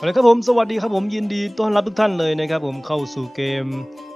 เอาละครับผมสวัสดีครับผมยินดีต้อนรับทุกท่านเลยนะครับผมเข้าสู่เกม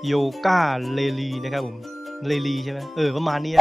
โยกาเลลีนะครับผมเลลีใช่ไหมเออประมาณนี้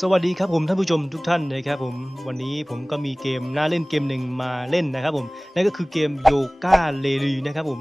สวัสดีครับผมท่านผู้ชมทุกท่านนะครับผมวันนี้ผมก็มีเกมน่าเล่นเกมหนึ่งมาเล่นนะครับผมนั่นก็คือเกมโยกาเลลีนะครับผม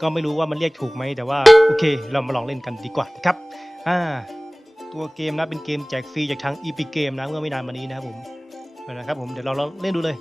ก็ไม่รู้ว่ามันเรียกถูกไหมแต่ว่าโอเค เรามาลองเล่นกันดีกว่านะครับอ่าตัวเกมนะเป็นเกมแจกฟรีจากทางอีพิเกมนะเมื่อไม่นานมานี้นะครับผมนะครับผมเดี๋ยวเราลองเล่นดูเลย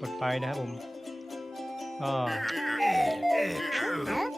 กดไปนะครับผมก็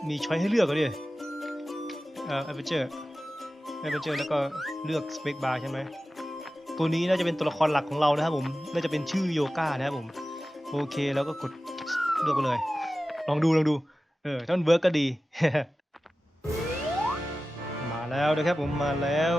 มีช้อยให้เลือกก็ดิเอ่อ aperture aperture แล้วก็เลือก space bar ใช่ไหมตัวนี้น่าจะเป็นตัวละครหลักของเรานะครับผมน่าจะเป็นชื่อโยก้านะครับผมโอเคแล้วก็กดเลือกไปเลย ลองดูลองดูเออถ้ามันเวิร์กก็ดี มาแล้วนะครับผมมาแล้ว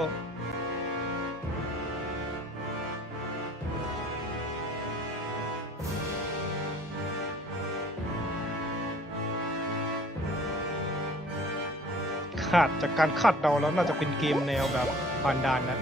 าดจากการคาดเดาแล้วน่าจะเป็นเกมแนวแบบผ่านด่านนะ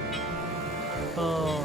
เออ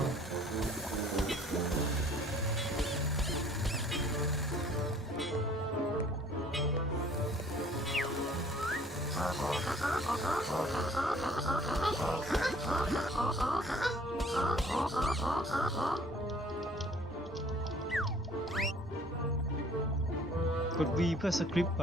อกด V เพื่อสคริปต์ไป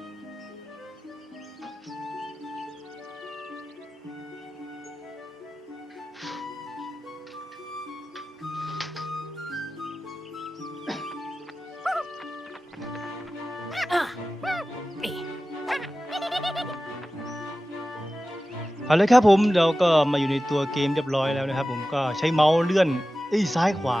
เอาเลยครับผมเราก็มาอยู่ในตัวเกมเรียบร้อยแล้วนะครับ ผมก็ใช้เมาส์เลื่อนเอ้ยซ้ายขวา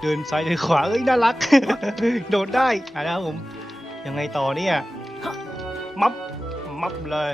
เดินซ้ายเดินขวาเอ้ยน่ารัก โดดได้อะนะครับผมยังไงต่อเนี่ยมับมับเลย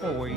โอ้ย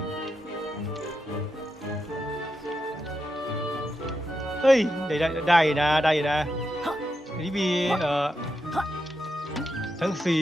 เฮ้ยได้ได้ได้นะได้นะอันนี้มีเอ่อทั้งสี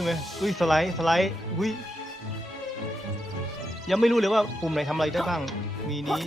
ขึ้นไหมอุ้ยสไลด์สไลด์อุ้ยยังไม่รู้เลยว่าปุ่มไหนทำอะไรได้บ้าง มีนี้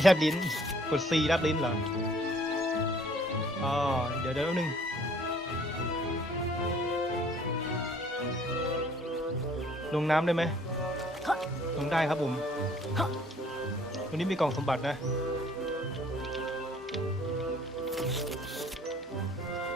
แลบลิ้น กด C แลบลิ้นเหรออ๋อเดี๋ยวเดี๋ยวนึงลงน้ำได้ไหมลงได้ครับผมวันนี้มีกล่องสมบัตินะ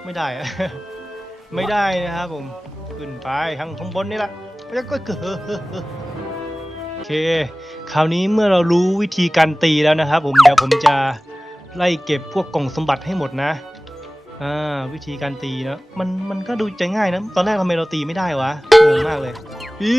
ไม่ได้อะ ไม่ได้นะครับผม ขึ้นไปข้างข้างบนนี่แหละแล้วก็เกิดโอเค คราวนี้เมื่อเรารู้วิธีการตีแล้วนะครับผม เดี๋ยวผมจะไล่เก็บพวกกล่องสมบัติให้หมดนะ อ่า วิธีการตีนะ มัน มันก็ดูใจง่ายนะ ตอนแรกทำไมเราตีไม่ได้วะงงมากเลย อี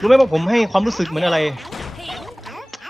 รู้ไหมว่าผมให้ความรู้สึกเหมือนอะไร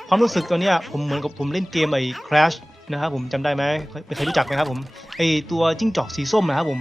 ความรู้สึกตอนนี้ผมเหมือนกับผมเล่นเกมไอ้ Crash นะครับผมจำได้ไหมไม่เคยรู้จักไหมครับผม ไอตัวจิ้งจอกสีส้มนะครับผม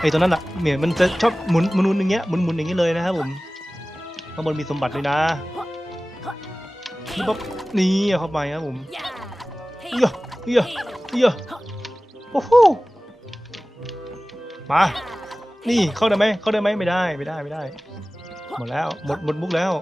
ไอ้ตัวนั้นอะเนี่ยมันจะชอบหมุนหมุนอย่างเงี้ยหมุนหมุนอย่างเงี้ยเลยนะครับผมข้างบนมีสมบัติเลยนะนี่ป๊บนี่เข้าไปครับผมเอียเอียอียโอ้โหมานี่เข้าได้ไหมเข้าได้ไหมไม่ได้ไม่ได้ไม่ได้ หมดแล้วหมดหมดมุกแล้ว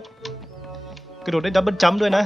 กระโดดได้ดับเบิลจัมด้วยนะ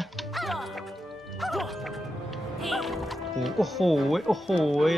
โอ้โหโอ้โห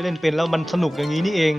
เล่นเป็นแล้วมันสนุกอย่างนี้นี่เอง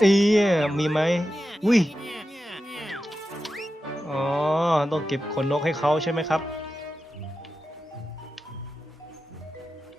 เอียมีไหมอุ้ยอ๋อต้องเก็บขนนกให้เขาใช่ไหมครับ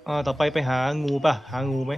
อ่าต่อไปไปหางูป่ะ หางูไหม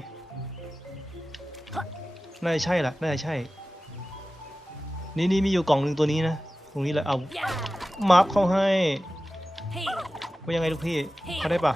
น่าจะใช่ละน่าจะใช่ นี่นี่มีอยู่กล่องหนึ่งตัวนี้นะ ตรงนี้แหละเอามาร์คเขาให้ว่ายังไงลูกพี่เขาได้ป่ะ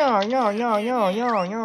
ย่อย่อย่อย่อย่อย่อ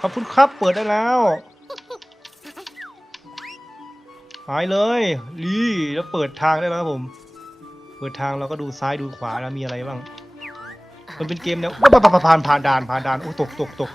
ขอบคุณครับเปิดได้แล้วหายเลยลีแล้วเปิดทางได้แล้วครับผม เปิดทางเราก็ดูซ้ายดูขวาแล้วมีอะไรบ้าง มันเป็นเกมแนวปะปะปะผ่านผ่านด่านผ่านด่านโอ้ตกตกตก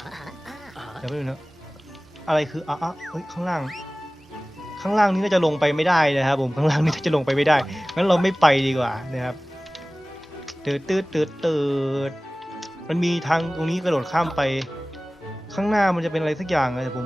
เดี๋ยวไม่รู้นะอะไรคืออะอะเฮ้ยข้างล่าง ข้างล่างนี้น่าจะลงไปไม่ได้นะครับ ผมข้างล่างนี้น่าจะลงไปไม่ได้งั้นเราไม่ไปดีกว่านะครับตืดตืดตืดตืด มันมีทางตรงนี้กระโดดข้ามไป ข้างหน้ามันจะเป็นอะไรสักอย่างอะแต่ผม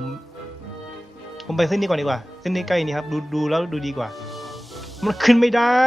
ผมไปเส้นนี้ก่อนดีกว่า เส้นนี้ใกล้นี่ครับ ดูดูแล้วดูดีกว่า มันขึ้นไม่ได้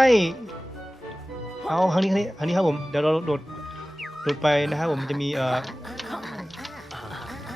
เอาทางนี้ทางนี้ทางนี้ครับผม เดี๋ยวเราโดด โดดไปนะครับผม มันจะมีเอ่อ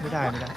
ไม่ได้ไม่ได้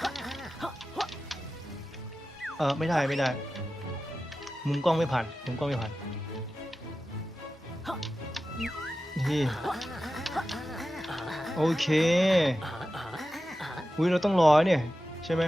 เออไม่ได้ไม่ได้ มุมกล้องไม่ผ่าน มุมกล้องไม่ผ่านนี่ โอเคอุ้ยเราต้องรอเนี่ย ใช่ไหม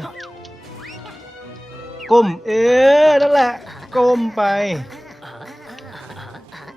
ก้ม เอ๊ะนั่นแหละ ก้มไป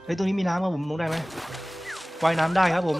เฮ้ยตรงนี้มีน้ำครับผมลงได้ไหมว่ายน้ำได้ครับผม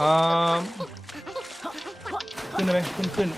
อ่าขึ้นได้ไหมขึ้นขึ้น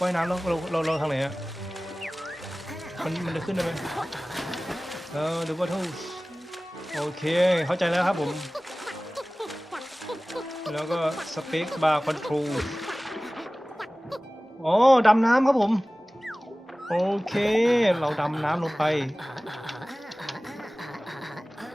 ว่ายน้ำแล้วเราเราเราทางไหนอะมันมันจะขึ้นได้ไหมเออเดี๋ยวว่าเท่าโอเค เข้าใจแล้วครับผม แล้วก็สเปคบาร์คอนโทรลอ๋อดำน้ำครับผม โอเค เราดำน้ำลงไป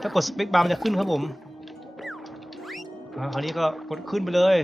ถ้ากดสเปคบาร์มันจะขึ้นครับผมอ่าคราวนี้ก็กดขึ้นไปเลย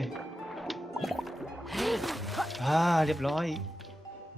อ่าเรียบร้อย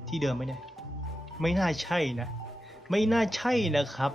ที่เดิมไหมเนี่ย ไม่น่าใช่นะ ไม่น่าใช่นะครับ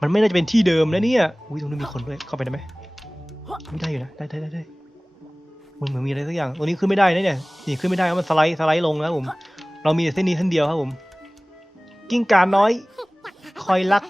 มันไม่น่าจะเป็นที่เดิมนะเนี่ย อุ้ยตรงนี้มีคนด้วย เข้าไปได้ไหมไม่ได้อยู่นะ ได้ได้ได้ได้ มันเหมือนมีอะไรสักอย่างตรงนี้ขึ้นไม่ได้นะเนี่ยนี่ขึ้นไม่ได้ครับมันสไลด์สไลด์ลงนะครับผม เรามีเส้นนี้เส้นเดียวครับผม กิ้งก่าน้อย คอยรัก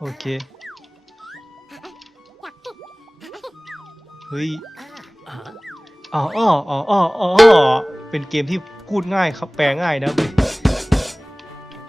โอเคเฮ้ยอ๋ออ๋ออ๋ออ๋อเป็นเกมที่พูดง่ายครับแปลง่ายนะเว้ย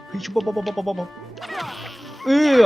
เฮ้ยชุบบบบบบบบ๊อบบ๊อบเออ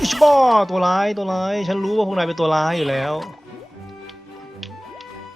อิชบ้าตัวร้ายตัวร้าย ฉันรู้ว่าพวกนายเป็นตัวร้ายอยู่แล้ว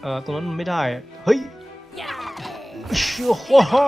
เอ่อตรงนั้นมันไม่ได้ เฮ้ยชิวฮ่าฮ่า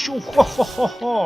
ชิวฮ่าฮ่าฮ่าฮ่า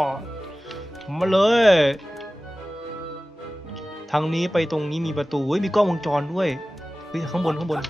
มาเลย ทางนี้ไปตรงนี้มีประตูเฮ้ยมีกล้องวงจรด้วย เฮ้ยข้างบนข้างบน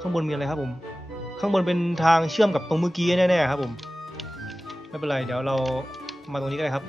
ข้างบนมีอะไรครับผม ข้างบนเป็นทางเชื่อมกับตรงเมื่อกี้แน่ๆครับผม ไม่เป็นไรเดี๋ยวเรามาตรงนี้ก็ได้ครับ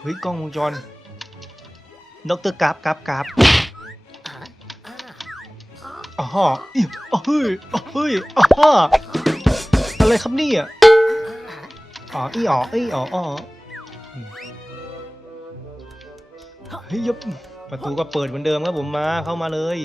เฮ้ยกล้องวงจรดรกราฟกราฟกราฟ อ๋ออีอ๋อเฮ้ยอ๋อเฮ้ยอ๋ออะไรครับเนี่ยอ๋ออีอ๋ออีอ๋ออ๋ออืมเฮ้ยยบประตูก็เปิดเหมือนเดิมครับผมมาเข้ามาเลย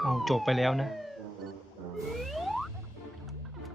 เอาจบไปแล้วนะ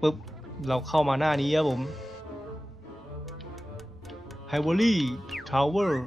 ปุ๊บเราเข้ามาหน้านี้ครับผมไฮวอรี่ทาวเวอร์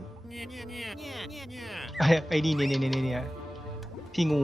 ไอ้ไอ้นี่เนี่ยเนี่ยเนี่ยเนี่ย พี่งู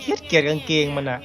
เฮียเกลียดกางเกงมันอะ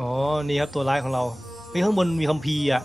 อ๋อ นี่ครับตัวร้ายของเราเฮ้ยข้างบนมีคัมภีร์อะ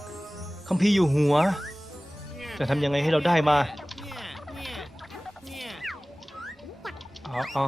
คัมภีร์อยู่หัว จะทำยังไงให้เราได้มา เอาเอา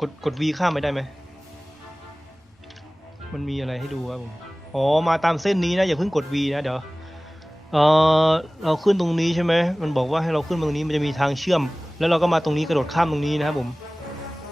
กด กด V ข้ามไปได้ไหม มันมีอะไรให้ดูครับผมอ๋อมาตามเส้นนี้นะอย่าเพิ่งกด V นะเดี๋ยวเออเราขึ้นตรงนี้ใช่ไหมมันบอกว่าให้เราขึ้นตรงนี้มันจะมีทางเชื่อม แล้วเราก็มาตรงนี้กระโดดข้ามตรงนี้นะครับผม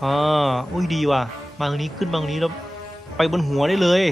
อ่าอุ้ยดีว่ะมาตรงนี้ขึ้นมาตรงนี้แล้วไปบนหัวได้เลย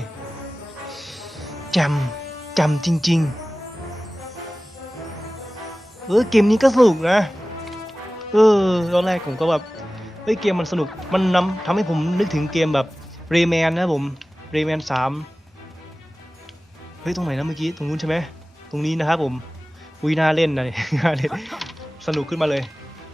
จำจำจริง ๆ เออเกมนี้ก็สนุกนะเออตอนแรกผมก็แบบเฮ้ยเกมมันสนุกมันนำทำให้ผมนึกถึงเกมแบบเรแมนนะผม เรแมนสามเฮ้ย ตรงไหนนะเมื่อกี้ ตรงนู้นใช่ไหม ตรงนี้นะครับผมอุ้ยน่าเล่นนะเน่าเล่นสนุกขึ้นมาเลย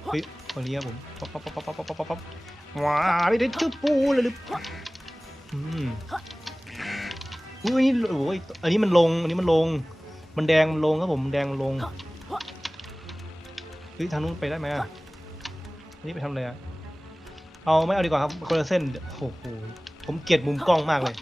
เฮ้ยตรงนี้ครับผมป๊อปป๊อปป๊อปป๊อปป๊อปป๊อปป๊อปว้าไม่ได้จุ๊บปูเลยหรืออืมอุ้ยโอ้ยอันนี้มันลง อันนี้มันลง มันแดงมันลงครับผมมันแดงมันลง เฮ้ย ทางนู้นไปได้ไหมอะนนี้ไปทำอะไรอะ เอาไม่เอาดีกว่าครับคนละเส้น โอ้โห ผมเกลียดมุมกล้องมากเลย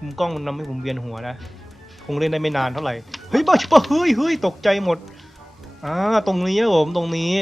มุมกล้องมันทำให้ผมเวียนหัวนะ คงเล่นได้ไม่นานเท่าไหร่ เฮ้ยบ้าชิบะเฮ้ยเฮ้ยตกใจหมด อ่า ตรงนี้ครับผม ตรงนี้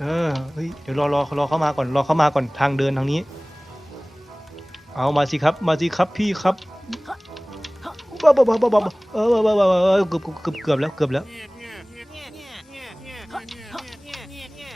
เออ เฮ้ย เดี๋ยวรอรอรอเข้ามาก่อน รอเข้ามาก่อน ทางเดินทางนี้ เอามาสิครับ มาสิครับพี่ครับบ้าบ้าบ้าบ้าบ้าเออบ้าบ้าบ้าเกือบเกือบเกือบแล้ว เกือบแล้ว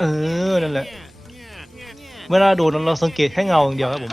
เออ นั่นแหละ เวลาโดนเราสังเกตแค่เงาอย่างเดียวครับผม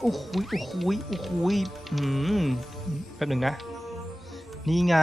โอ้โหโอ้โหโอ้โหอืมแป๊บหนึ่งนะ นี่ไง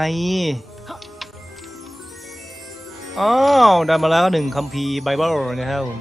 อ้าวได้มาแล้วหนึ่งคัมภีร์ไบเบิลนะครับผม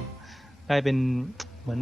ได้เป็นเหมือน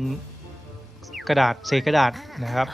กระดาษเศษกระดาษนะครับ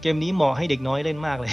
เกมนี้เหมาะให้เด็กน้อยเล่นมากเลย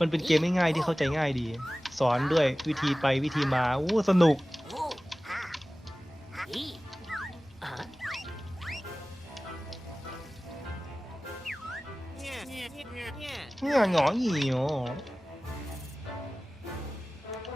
มันเป็นเกมง่ายๆที่เข้าใจง่ายดี สอนด้วยวิธีไปวิธีมาอู้สนุก เนี่ยหงอหหี่อ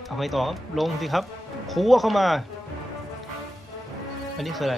เอาไปต่อครับลงสิครับพัวเข้ามา อันนี้คืออะไร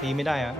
ตีไม่ได้อะ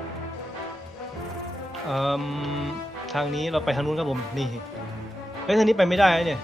ทางนี้เราไปทางนู้นครับผม นี่ เฮ้ยทางนี้ไปไม่ได้เนี่ย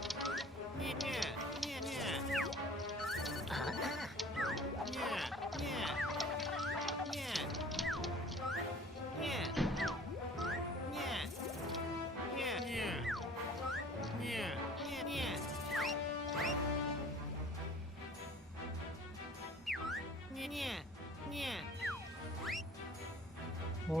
โอ้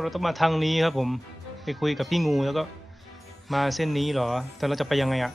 เราต้องมาทางนี้ครับผม ไปคุยกับพี่งูแล้วก็มาเส้นนี้เหรอ แต่เราจะไปยังไงอะ่ะ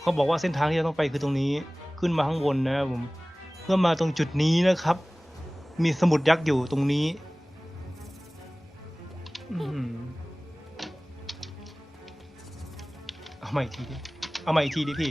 เขาบอกว่าเส้นทางที่เราต้องไปคือตรงนี้ขึ้นมาข้างบนนะครับผมเพื่อมาตรงจุดนี้นะครับ มีสมุดยักษ์อยู่ตรงนี้อเอาใหม่อีกทีดิเอาใหม่อีกทีดิพี่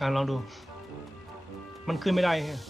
อ่าลองดู มันขึ้นไม่ได้ฮะ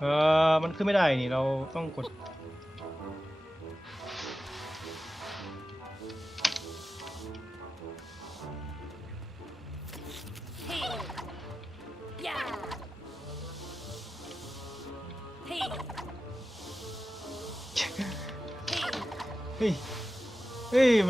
เออมันขึ้นไม่ได้นี่เราต้องกด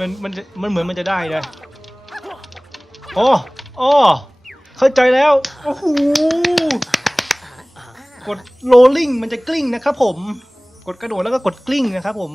มันมันจะมันเหมือนมันจะได้นะอ๋ออ๋อเข้าใจแล้วโอ้โหกดโรลลิ่งมันจะกลิ้งนะครับผม กดกระโดดแล้วก็กดกลิ้งนะครับผม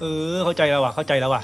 เออเข้าใจแล้วว่ะเข้าใจแล้วว่ะ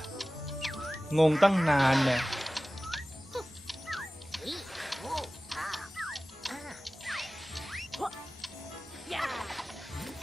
งงตั้งนานเนี่ย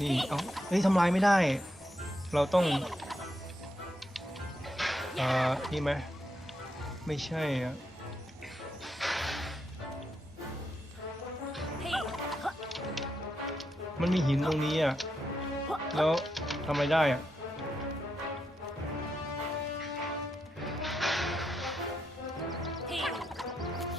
นี่ เอ้าเฮ้ยทำลายไม่ได้ เราต้อง อ่านี่ไหมไม่ใช่อะมันมีหินตรงนี้อะ แล้วทำอะไรได้อะ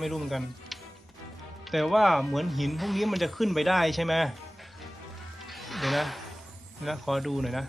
ไม่รู้เหมือนกัน แต่ว่าเหมือนหินพวกนี้มันจะขึ้นไปได้ใช่ไหมเดี๋ยวนะเดี๋ยวนะขอดูหน่อยนะ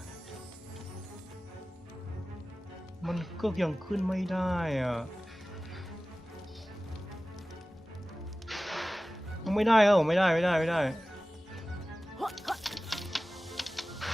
มันก็ยังขึ้นไม่ได้อะไม่ได้ครับผมไม่ได้ไม่ได้ไม่ได้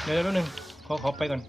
เดี๋ยวเดี๋ยวแป๊บนึงขอขอไปก่อน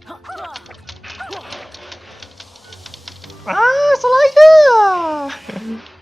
อ้าสไลเดอร์โอ้โห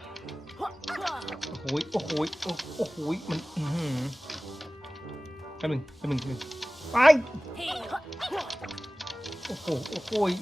ยโอ้โหยโอ้โอ้โหยมันอื้อหือแป๊บนึงแป๊บนึงแป๊บนึงไปโอ้โหโอ้โหย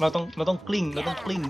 เราต้องเราต้องกลิ้งเราต้องกลิ้ง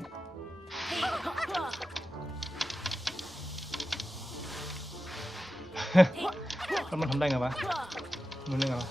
แล้วมันทำได้ไงวะมันได้ไงวะ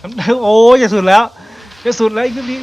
ทำได้โอ้ยจะสุดแล้วจะสุดแล้วอีกนิดนี้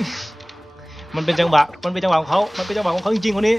มันเป็นจังหวะมันเป็นจังหวะของเขามันเป็นจังหวะของเขาจริงๆคนนี้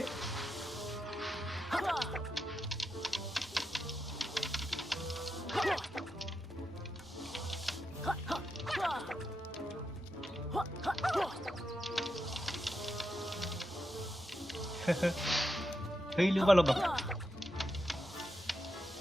เฮ้ยหรือว่าเราแบบ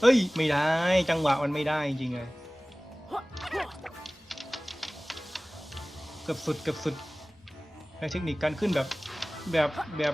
เฮ้ย ไม่ได้ จังหวะมันไม่ได้จริงเลยเกือบสุดเกือบสุดในเทคนิคการขึ้นแบบแบบแบบ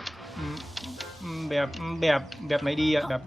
แบบแบบแบบไหนดีอะแบบ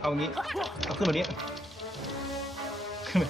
เอางี้เอาขึ้นแบบนี้ขึ้น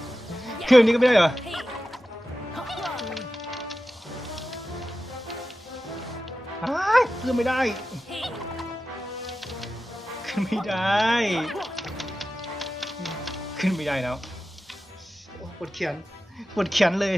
ขึ้นแบบนี้ก็ไม่ได้เหรอ อ้ายขึ้นไม่ได้ ขึ้นไม่ได้ ขึ้นไม่ได้แล้วโอ้ปวดเขียนปวดเขียนเลย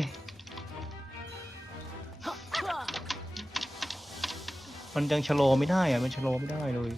มันยังชะลอไม่ได้อะมันชะลอไม่ได้เลย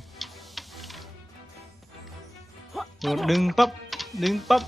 โหดึงปั๊บดึงปั๊บ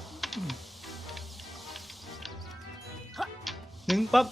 ดึงปั๊บ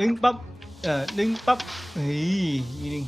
ดึงปั๊บ เออดึงปั๊บเฮ้ยนี่ดึง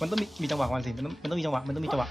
มันต้องมีมีจังหวะของมันสิมันต้องมันต้องมีจังหวะมันต้องมีจังหวะ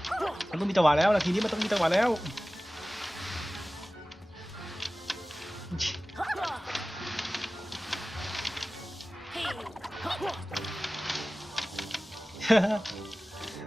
มันต้องมีจังหวะแล้วนาทีนี้มันต้องมีจังหวะแล้ว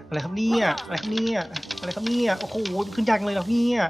อะไรครับเนี่ยอะไรครับเนี่ยอะไรครับเนี่ยโอ้โหขึ้นยากจังเลยเหรอเนี่ย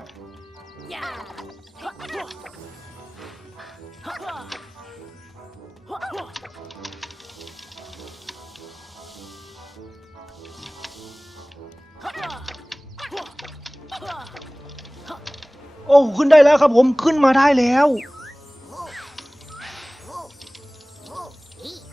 โอ้ขึ้นได้แล้วครับผมขึ้นมาได้แล้ว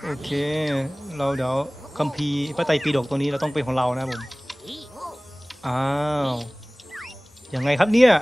โอเค เราเดี๋ยวคัมภีร์พระไตรปิฎกตัวนี้เราต้องเป็นของเรานะผมอ้าวยังไงครับเนี่ย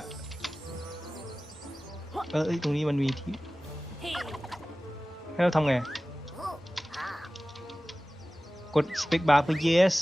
เออตรงนี้มันมีที่ ให้เราทำไง กด space bar เพื่อ yes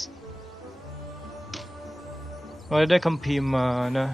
เราได้คัมภีร์มานะ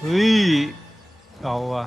เฮ้ย เอาอะ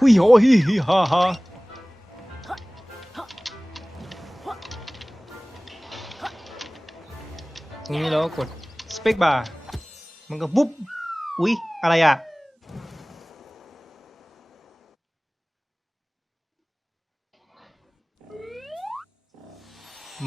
หุยโอ้ฮิฮิฮ่าฮ่าตรงนี้เราก็กด space bar มันก็ปุ๊บ อุ๊ย อะไรอะ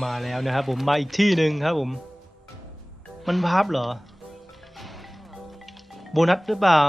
มาแล้วนะครับผมมาอีกที่หนึ่งครับผม มันพับเหรอ โบนัสหรือเปล่า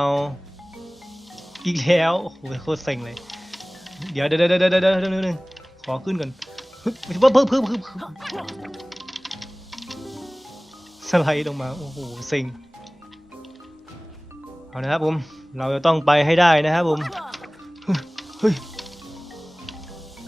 อีกแล้วโอ้โหโคตรเซ็งเลย เดี๋ยวเดี๋ยวเดี๋ยวเดี๋ยวเดี๋ยวเดี๋ยวเดี๋ยวนึงขอขึ้นก่อนเพิ่มเพิ่มเพิ่มเพิ่มเพิ่มสไลด์ลงมาโอ้โหเซ็งเอานะครับผมเราจะต้องไปให้ได้นะครับผมเฮ้ย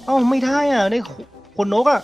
เอ้าไม่ได้อะได้คนนกอะ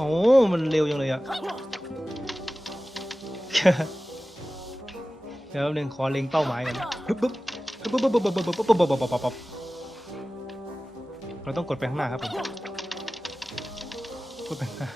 โอ้มันเร็วจังเลยอะเดี๋ยวแป๊บนึงขอเล็งเป้าหมายกันปึ๊บปึ๊บปึ๊บปึ๊บปึ๊บปึ๊บปึ๊บปึ๊บปึ๊บปึ๊บปึ๊บเราต้องกดไปข้างหน้าครับผมกดไปข้างหน้า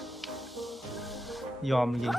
ยอมจริง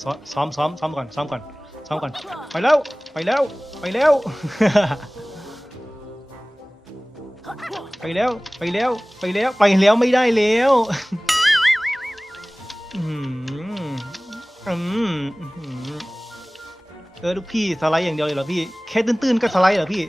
ซ้อซ้อมซ้อมซ้อมก่อนซ้อมก่อนซ้อมก่อน ไปแล้ว ไปแล้ว ไปแล้ว ไปแล้วไปแล้วไปแล้วไปแล้วไม่ได้แล้วอืมอืมเออลูกพี่สไลด์อย่างเดียวเลยเหรอพี่แค่ตื้นๆก็สไลด์เหรอพี่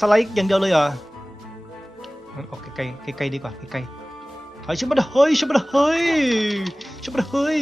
สไลด์อย่างเดียวเลยเหรองั้นออกไกลๆไกลๆดีกว่าไกลๆเฮ้ยชิบะเฮ้ยชิบะเฮ้ยชิบะเฮ้ย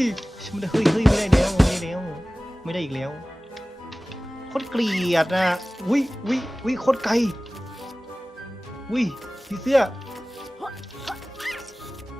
ไม่ได้เฮ้ยเฮ้ยไม่ได้แล้วไม่ได้แล้วไม่ได้อีกแล้วโคตรเกลียดนะวิวิวิโคตรไกล วิผีเสื้อ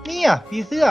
เนี่ยผีเสื้อ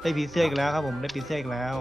ได้ผีเสื้ออีกแล้วครับผมได้ผีเสื้ออีกแล้ว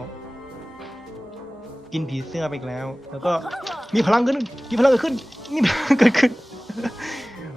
กินผีเสื้อไปอีกแล้ว แล้วก็มีพลังขึ้น มีพลังเกิดขึ้น มีพลังเกิดขึ้น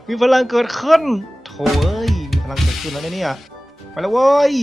มีพลังเกิดขึ้นโถ่เอ้ยมีพลังเกิดขึ้นแล้วเนี่ยไปแล้วเว้ย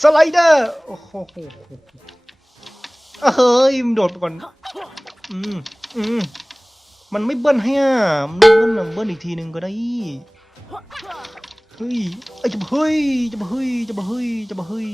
สไลเดอร์โอ้โหเฮ้ยมันโดดไปก่อนอืมอืม มันไม่เบิ้ลให้อะมันเบิ้ลอะเบิ้ลอีกทีหนึ่งก็ได้เฮ้ยไอ้จะมาเฮ้ยจะมาเฮ้ยจะมาเฮ้ยจะมาเฮ้ย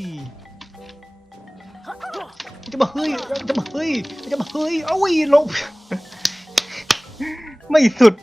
จะมาเฮ้ยจะมาเฮ้ยจะเฮ้ยเอาวีลบไม่สุด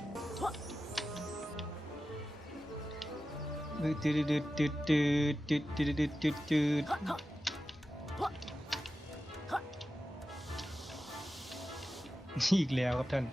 ตืดตืดตืดตืดตืดตืดตืดตืดตืดนี่อีกแล้วครับท่าน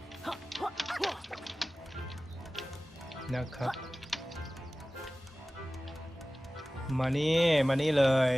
นะครับ มานี่ มานี่เลย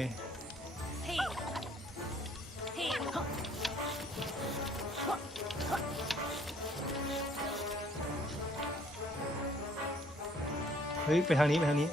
เฮ้ย ไปทางนี้ ไปทางนี้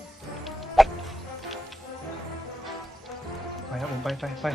ไปครับผม ไปไปไป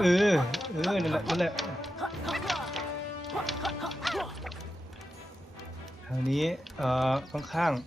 เออ เออ นั่นแหละ นั่นแหละางนี้เอ่อข้างๆ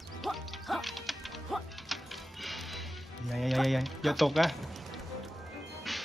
ย่าอย่ายาอย่าอย่าตกนะ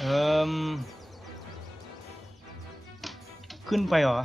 เอ่มขึ้นไปเหรอ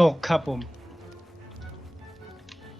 ตกครับผม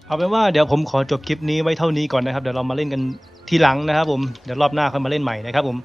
เอาเป็นว่าเดี๋ยวผมขอจบคลิปนี้ไว้เท่านี้ก่อนนะครับ เดี๋ยวเรามาเล่นกันทีหลังนะครับผม เดี๋ยวรอบหน้าค่อยมาเล่นใหม่นะครับผม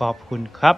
ขอบคุณครับ